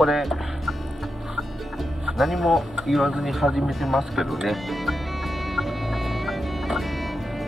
これ何も言わずに始めてますけどね。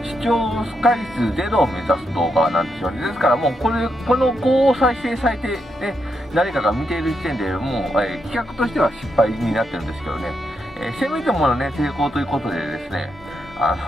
視聴回数ゼロを目指す動画なんですよね。ですからもうこれこの5を再生されてね誰かが見ている時点でもう、えー、企画としては失敗になってるんですけどね、えー、せめてものね成功ということでですねあ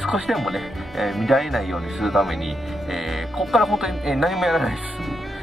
の少しでもね、えー、乱れないようにするために、えここから本当に、え何もやらないです。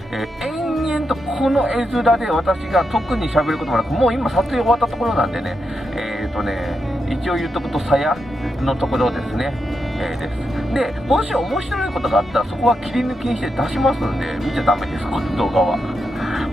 えー、延々とこの絵面で私が特に喋ることもなくもう今撮影終わったところなんでねえっ、ー、とね一応言っとくと鞘のところですね、えー、です。でもし面白いことがあったらそこは切り抜きにして出しますんで見ちゃダメですこの動画は。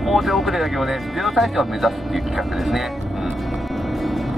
大手遅れだけをねゼロ再生を目指すっていう企画ですね。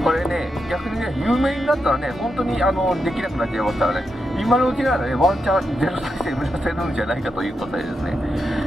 うん。これね逆にね有名になったらね本当にあのできなくなっちゃいますからね。今のうちならねワンチャンゼロ再生目指せるんじゃないかということでですね。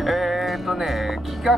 えーっとね、企画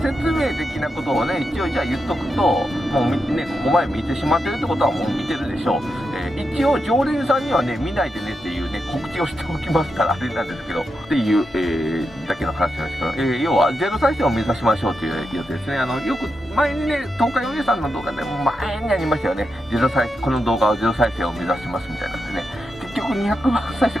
説明的なことをね、一応じゃあ言っとくと、もうね、ここまで見てしまってるってことはもう見てるでしょう。えー、一応常連さんにはね、見ないでねっていうね、告知をしておきますから、あれなんですけど、っていう、えー、だけの話なんですけど、え、要はゼロ再生を目指しましょうというやつですね。あの、よく前にね、東海お姉さんの動画でも前にありましたよね。ゼロ再生、この動画はゼロ再生を目指しますみたいなんでね。局200万再生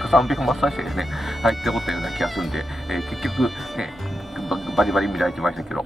か300万再生ですね、入っておったような気がするんで、えー、結局ね、バリバリ見られてましたけど。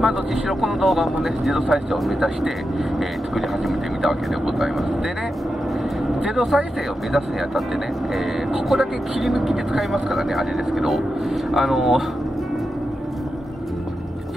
まあ、どっちしろこの動画もね、ゼロ再生を目指して、えー、作り始めてみたわけでございます。でね、ゼロ再生を目指すにあたってね、えー、ここだけ切り抜きで使いますからね、あれですけど、あのー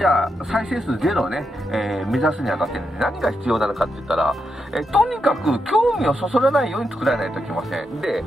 じゃあ再生数ゼロをね、えー、目指すにあたって、ね、何が必要なのかって言ったら、え、とにかく興味をそそらないように作らないといけません。で、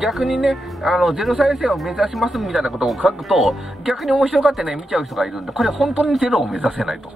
逆にね、あの、ゼロ再生を目指しますみたいなことを書くと、逆に面白がってね、見ちゃう人がいるんで、これ本当にゼロを目指せないと。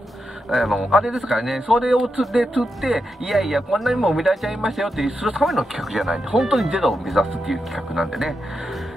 あの、あれですからね、それをつで釣って、いやいや、こんなにも目立っちゃいましたよってするための企画じゃないんで、本当にゼロを目指すっていう企画なんでね。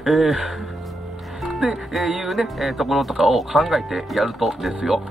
えー、で、えー、いうね、えー、ところとかを考えてやるとですよ。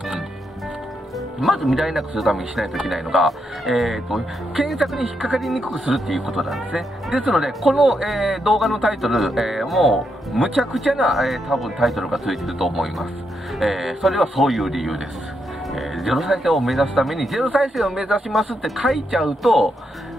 うん。まず未来なくするためにしないといけないのが、えーと、検索に引っかかりにくくするっていうことなんですね。ですので、この、えー、動画のタイトル、えー、もう、むちゃくちゃな、えー、多分タイトルがついてると思います。えそれはそういう理由です。えゼロ再生を目指すために、ゼロ再生を目指しますって書いちゃうと、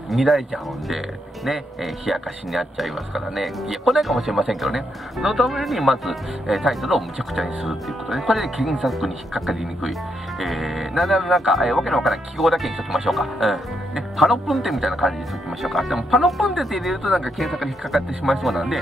見られちゃうんで、ね、えー、冷やかしになっちゃいますからね。いや、来ないかもしれませんけどね。そのために、まず、えー、タイトルをむちゃくちゃにするっていうことで、これで検索に引っかかりにくい。えー、なんだろなんか、えー、わけのわからない記号だけにしときましょうか。うん。ね、パロプンテみたいな感じにしときましょうか。でも、パロプンテって入れるとなんか検索に引っかかってしまいそうなんで、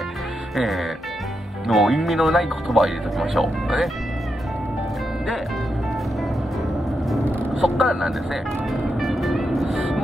えー、もう意味のない言葉を入れときましょう。ね。で、そっからなんですね。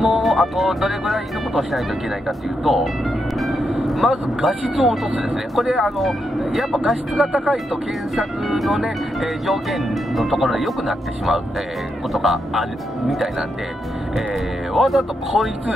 もうあとどれぐらいのことをしないといけないかっていうと、まず画質を落とすですね。これ、あの、やっぱ画質が高いと検索のね、えー、条件のところで良くなってしまう、えー、ことがあるみたいなんで、えー、わざとこいつ、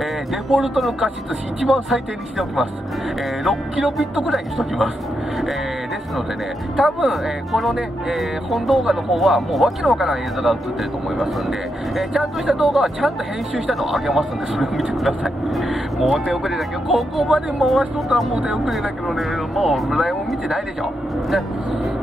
えデフォルトの画質一番最低にしておきます。え6キロビットぐらいにしておきます。えですのでね、多分、えこのね、え本動画の方はもうわけのわからない映像が映ってると思いますんで、えちゃんとした動画はちゃんと編集したのをあげますんで、それを見てください。もう手遅れだけど、ここまで回しとったらもう手遅れだけどね、もう誰も見てないでしょ。ね、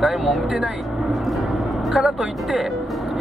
誰も見てないからといって、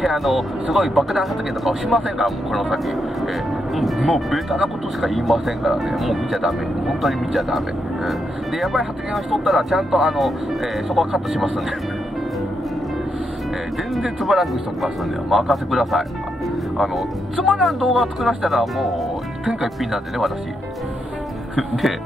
あのすごい爆弾発言とかをしませんから、もうこの先、えー、もうベタなことしか言いませんからね、もう見ちゃだめ、本当に見ちゃだめ、うん、でやばい発言をしとったら、ちゃんとあの、えー、そこはカットしますんで、えー、全然つまらなくしときますんで、任せください。あのつまらん動画を作らせたら、もう天下一品なんでね、私。で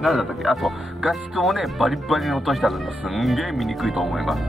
何だったっけ？あと画質をねバリバリに落としたのがすんげえ見にくいと思います。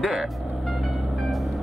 で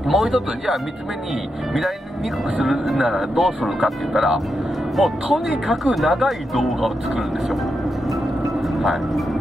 もう一つじゃあ3つ目に見られにくくするならどうするかって言ったらもうとにかく長い動画を作るんですよはい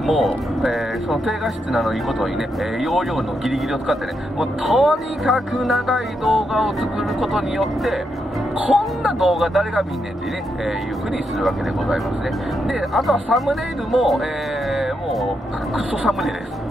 もう、えー、その低画質なのいいことにね、えー、容量のギリギリを使ってね、もうとにかく長い動画を作ることによって、こんな動画誰が見んねんってね、えー、いう風にするわけでございますね。で、あとはサムネイルも、えー、もう、クソサムネです。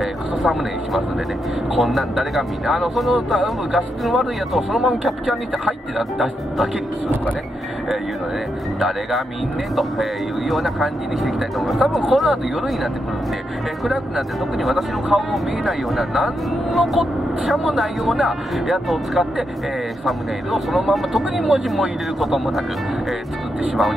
えー、クソサムネにしますんでね、こんなん誰が見んあの、その、画質の悪いやつをそのままキャプチャーにして入ってだ出すだけにするとかね、えー、いうのでね、誰が見んねんというような感じにしていきたいと思います。多分この後夜になってくるんで、えー、暗くなって特に私の顔も見えないような、何のこっちゃもないようなやつを使って、えー、サムネイルをそのまま特に文字も入れることもなく、えー、作ってしまうん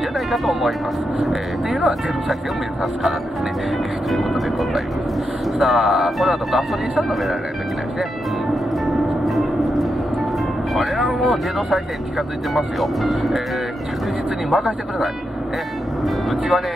じゃないかと思います。えー、っていうのはゼロ再生を目指すからですね。え、ということでございます。さあ、この後ガソリンスタンドめられないといけないですね。うん、これはもうゼロ再生に近づいてますよ。えー、着実に任せてください。ね、うちはね、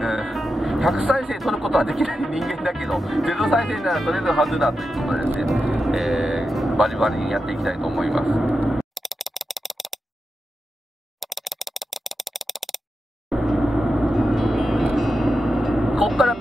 うん、100再生取ることはできない人間だけど、ゼロ再生なら取れるはずだということでですね、えー、バリバリにやっていきたいと思います。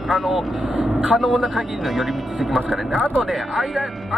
あの可能な限りの寄り道できますからね、あとね、合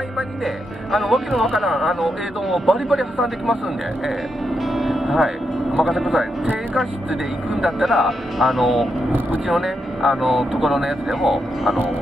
間にね、あのわけのわからんあの映像をバリバリ挟んできますんで、えー、はい、任せください、低画質で行くんだったら、あのうちのね、あのところのやつでも、あの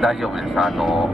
大丈夫です。あの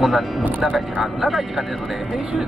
こんな長い時間、長い時間ですとね、編集、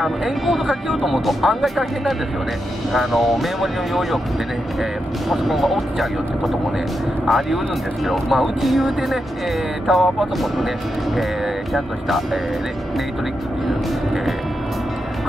あのエンコードかけようと思うと案外大変なんですよね。あのメモリの容量でね、えー、パソコンが落ちちゃうよってこともね、あり得るんですけど、まあ、うち言うてね、えー、タワーパソコンのね、えー、ちゃんとした、えー、レレイトリックっていう、えー、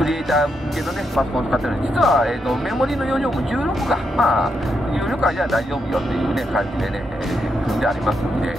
クリエイター向けのね、パソコンを使ってるんで、実は、えーと、メモリの容量も16が、まあ、有力はじゃあ大丈夫よっていうね、感じでね、えー、組んでありますんで、ね、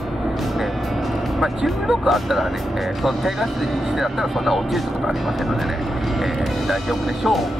まあ、16あったらね、えー、その低画質にしてだったらそんな落ちることありませんのでね、えー、大丈夫でしょう。う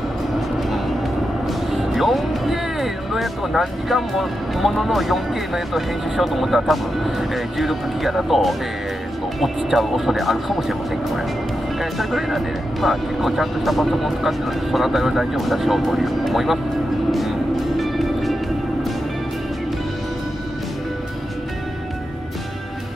ん、4K のやつを何時間もものの 4K のやつを編集しようと思ったら多分、えー、16ギガだと,、えーと、落ちちゃう恐れあるかもしれませんけどね、えー、それぐらいなんでね、まあ、結構ちゃんとしたパソコンを使ってるのでその辺りは大丈夫でしょうという思います。うん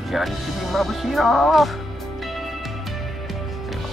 いや、西日眩しいな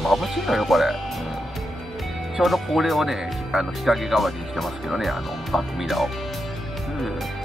眩しいのよ、これ。うん。ちょうどこれをね、あの、日陰代わりにしてますけどね、あの、バックミラーを。うん。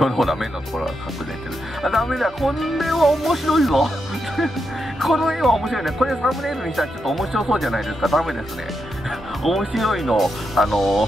ちょうどほら、目のところが隠れてる。あ、ダメだ。これは面白いぞ。この絵は面白いね。これサムネイルにしたらちょっと面白そうじゃないですか。ダメですね。面白いの、あの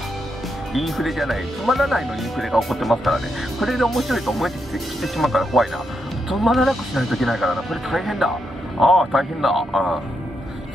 インフレじゃないつまらないのインフレが起こってますからねこれで面白いと思えてきてしまうから怖いなつまらなくしないといけないからなこれ大変だああ大変だあ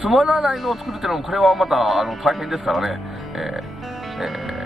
つまらないのを作るっていうのもこれはまたあの大変ですからねえー、えー、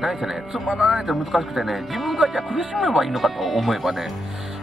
何せねつまらないと難しくてね自分がじゃあ苦しめばいいのかと思えばね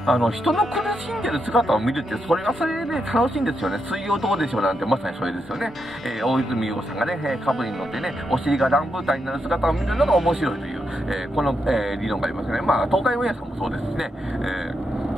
あの、人の苦しんでる姿を見るって、それはそれで楽しいんですよね。水曜どうでしょうなんてまさにそれですよね。えー、大泉洋さんがね、えー、株に乗ってね、お尻が乱風体になる姿を見るのが面白いという、えー、この、え理論がありますね。まあ、東海オンエアさんもそうですしね。え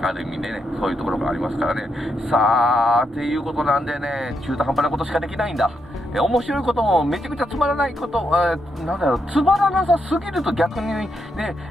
ある意味でね、そういうところがありますからね。さあ、っていうことなんでね、中途半端なことしかできないんだ。え面白いこともめちゃくちゃつまらないこと、えなんだろう、つまらなさすぎると逆にね、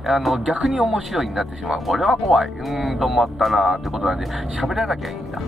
あの、逆に面白いになってしまう。これは怖い。うーんと思ったなってことなんで、喋らなきゃいいんだ。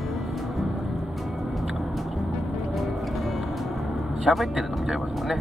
喋ってると見ちゃいますもんね。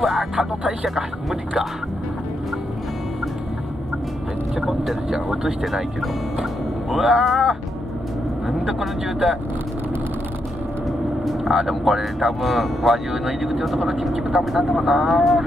うわー、多度代謝か。無理か。めっちゃ混んでるじゃん。落としてないけど。うわーなんだこの渋滞。あでもこれ多分和牛の入り口のところ結局ダメなんだろうな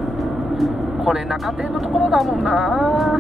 これ中庭のところだもんな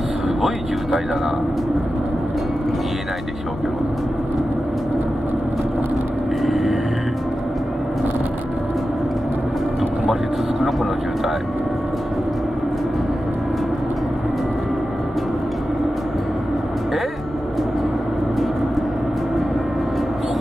すごい渋滞だな見えないでしょうけどえー、どこまで続くのこの渋滞。え？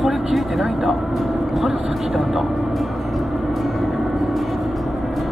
これ切れてないんだ。まだ先なんだ。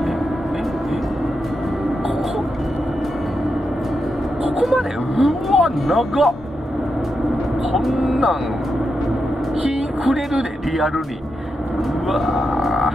え？え？え？ここ？ここまで？うわ長っ。こんなん。日暮れるでリアルに。うわ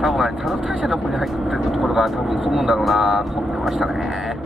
多分あれ田野大社の方に入ってるところが多分混むんだろうな混んでましたね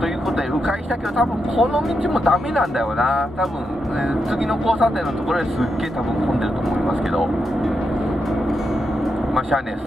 ということで迂回したけど多分この道もダメなんだよな多分、ね、次の交差点のところですっげえ多分混んでると思いますけどまあしゃあねえです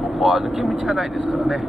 ここは抜け道がないですからね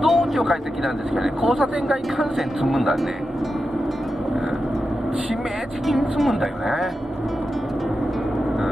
道中快適なんですけどね交差点がいかんせん積むんだね、命的に積むんだよね。う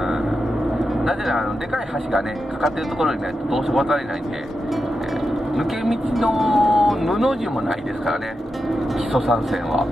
ん。なぜならあのでかい橋がねかかってるところにないとどうしても渡れないんで、えー、抜け道の布の字もないですからね。木曽山線は。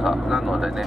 さあなのでね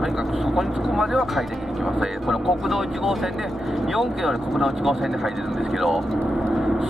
とにかくそこに着くまでは快適に来ます、えこの国道1号線で4キロで国道1号線で入れるんですけど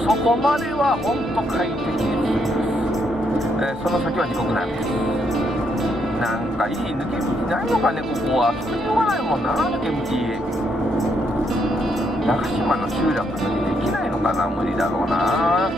そこまでは本当快適に着きます、えー、その先は地獄なんです。なんかいい抜け道ないのかねここは。作りようがないもんな抜け道中島の集落抜けできないのかな無理だろうな。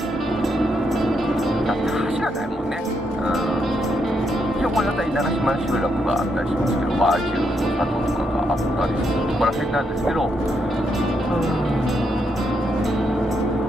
だって橋がないもんね。うん。一応この辺り長島集落があったりしますけどバージュの里とかがあったりするとこら辺なんですけどうん。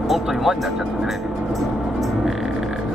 本当に輪になっちゃっててね、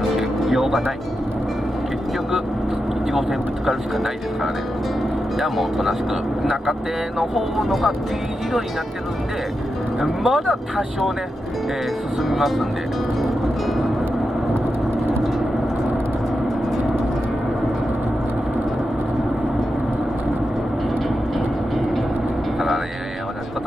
えー、抜けようがない。結局1号線ぶつかるしかないですからね。じゃあもうおとなしく中手の方のが T 字路になってるんでまだ多少ね、えー、進みますんで。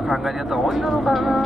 考えるやつ多いなのかな。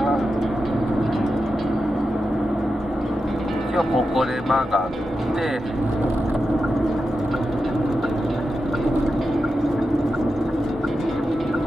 一応ここで曲がって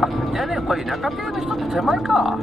あじゃねこれ中庭の人って手前か。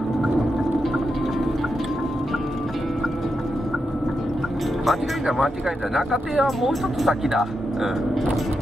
間違えた間違えた中庭はもう一つ先だ。うん。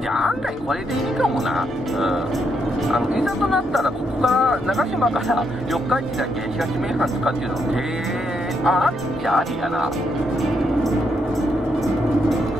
じゃあ案外これでいいかもな。うん。あのいざとなったらここから長島から 四日市だけ？東名阪使っていうの？へえあありっちゃありやな。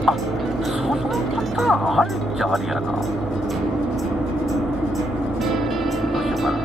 あそのパターンありっちゃありやな。どうしようかな。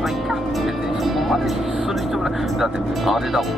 まあいいか。別にそこまでする必要ない。だってあれだもん。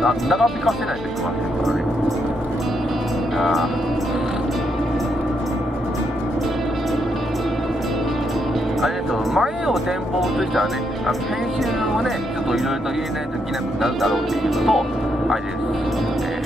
長引かせないといけませんからね。あれと前を店舗移したらねあの編集をねちょっといろいろと入れないといけなくなるだろうっていうのとあれです、え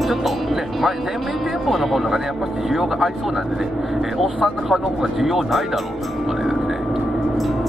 ー、ちょっとね前全面店舗の方のがねやっぱり需要がありそうなんでね、えー、おっさんの顔の方が需要ないだろうということでですね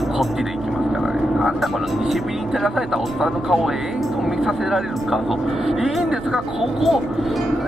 こっちで行きますからね。なんだこの西日に照らされたおっさんの顔を延々と。させられる画像いいんですがここ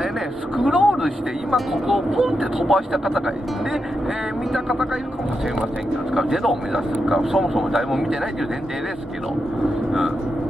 でねスクロールして今ここをポンって飛ばした方がいるで、えー、見た方がいるかもしれませんけどゼロを目指すかそもそも誰も見てないという前提ですけど。うん。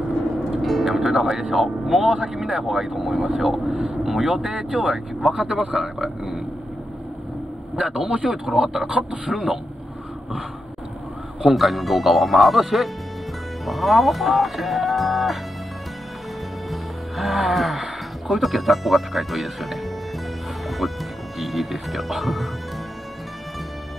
やめといた方がいいですよ。もう先見ない方がいいと思いますよ。もう予定調和分かってますからねこれ。うん。だって面白いところがあったらカットするんだもん。今回の動画は眩しい眩しいはあこういう時は雑魚が高いといいですよね。ここギリギリですけど。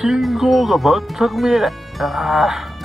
信号が全く見えない。あ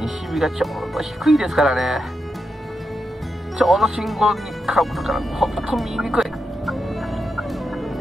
西日がちょうど低いですからね。ちょうど信号にかぶるからほんと見にくい。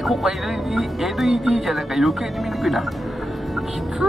ここ LED, LED じゃなんか余計に見にくいな。きつ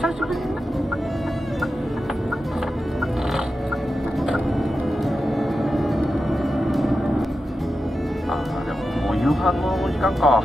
久しぶりに飯の時間か。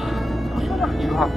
どうしような夕飯。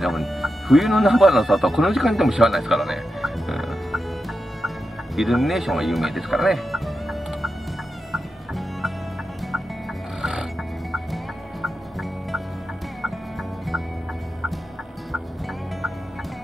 でも冬のナバーの里はこの時間でも知らないですからね、イルミネーションが有名ですからね。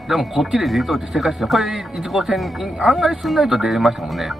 でもこっちで出といて正解してこれ1号線案外すんないと出れましたもんね。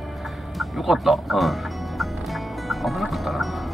よかった。うん。危なかったな。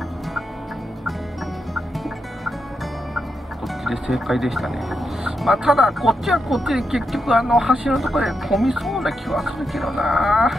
で正解でしたね。まあただこっちはこっちで結局あの橋のところで混みそうな気はするけどな。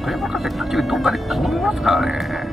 富山風結局どっかで混みますからね。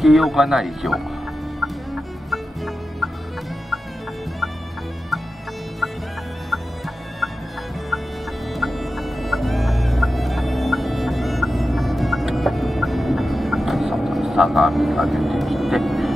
けようがないでしょ相模が出てきて。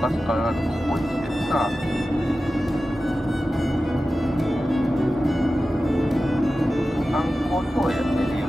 バスからあるここにですな観光協やってるよ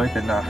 ガラスが汚れてんな。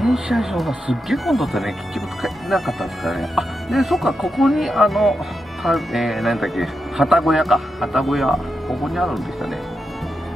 洗車場がすっげえ混んどってね。結局使えなかったんですからね。あでそっかここにあのはえー、何だっけ。旗小屋か。旗小屋。ここにあるんでしたね、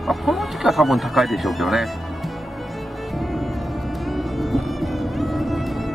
まあ、この時期は多分高いでしょうけどね。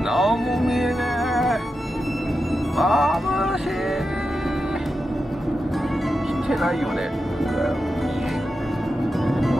なんも見えねえ。まぶしい。来てないよね。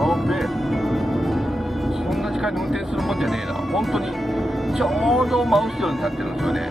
やべえそんな時間に運転するもんじゃねえな。本当に。ちょうど真後ろになってるんですよね。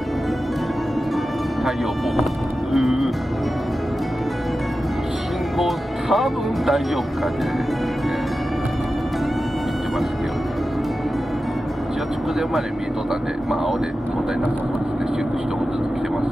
太陽光。う信号多分大丈夫かね。言ってますけど。一応直前まで見えとったんでまあ青で問題なさそうですね。シューク一言ずつ来てます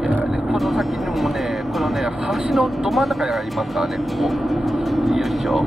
いやねこの先にもねこのね橋のど真ん中にありますからねここ。よいしょ。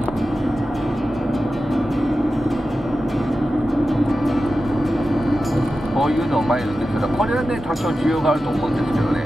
こういうのを前に映すけどこれはね多少需要があると思うんですけどね、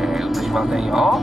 えー、映しませんよ。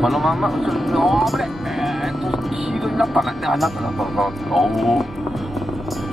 このまま後ろにおー危ねえー、っと黄色になったね。あなったなったなったおお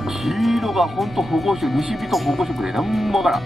黄色がほんと保護色西日と保護色でなんもわから、ん、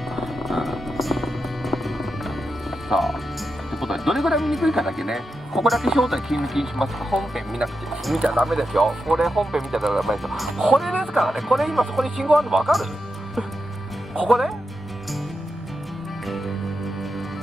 さあってことでどれぐらい見にくいかだけね。ここだけ正体切り抜きにします。本編見なくて見ちゃダメですよ。これ本編見ちゃダメですよ。これですからね。これ今そこに信号あるの分かる？ここね。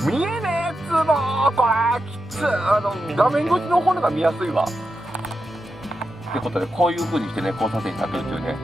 見えねえっつうのこれきつあの画面越しの方が見やすいわ。ってことでこういう風にしてね交差点になってるっていうね。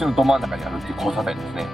橋のど真ん中にあるっていう交差点ですね。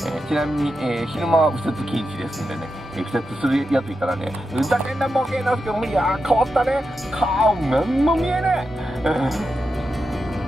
えー、ちなみに、えー、昼間は右折禁止ですんでね、えー、右折するやついたらね、ふざけんなボケなんですけども、いや、変わったね、顔、なんも見えねえ、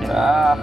うん、あ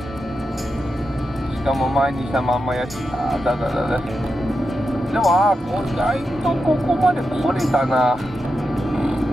しかも前にしたまんまやし、あーだだだだ。でも、あー、こ意外とここまで来れたな、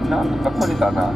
なんとか来れたな。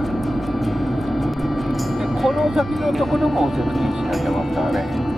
で、この先のところも右折禁止になってますからね。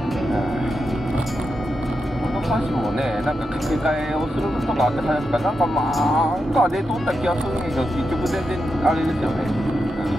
うん橋もね、なんか掛け替えをするとかあって話かなんかまあ、なんかで通った気がするんだけど、結局全然あれですよね。うん。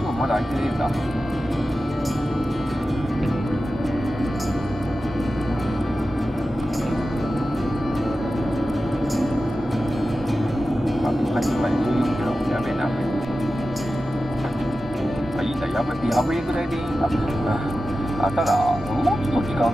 今日まだ開いてねえんだ。あ、昔まで14キロ。やべえな。あ、いいんだ。やべ、やべえぐらいでいいんだ。あただもうちょっと時間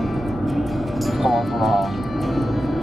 使わんとな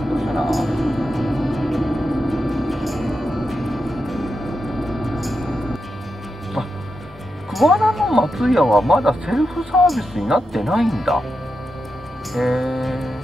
どうしたなあ桑名の松屋はまだセルフサービスになってないんだ。へえ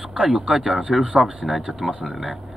すっかり四日市はセルフサービスになっちゃってますんでね。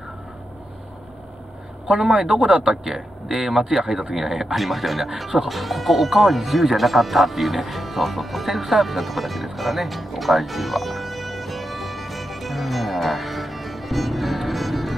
この前どこだったっけ？で、松屋入った時に、ね、ありましたよね。そうか、ここおかわり自由じゃなかったっていうね。そうそうそう。セルフサービスのとこだけですからね。おかわり自由は。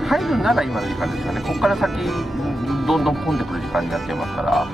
入るなら今の時間ですよね。ここから先、どんどん混んでくる時間になってますから。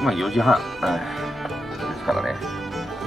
今4時半。うん、ですからね。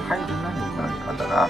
入るなら今の時間だな。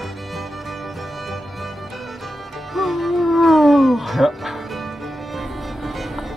ふぅ、早っ。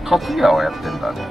カツヤはやってんだね。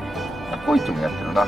コイチもやってるな。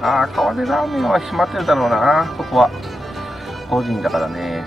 ああ、川根ラーメンは閉まってるだろうな、ここは。個人だからね。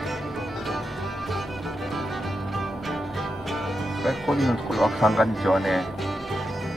個人のところは三が日はね、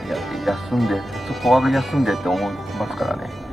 や、休んで、そこは休んでって思いますからね。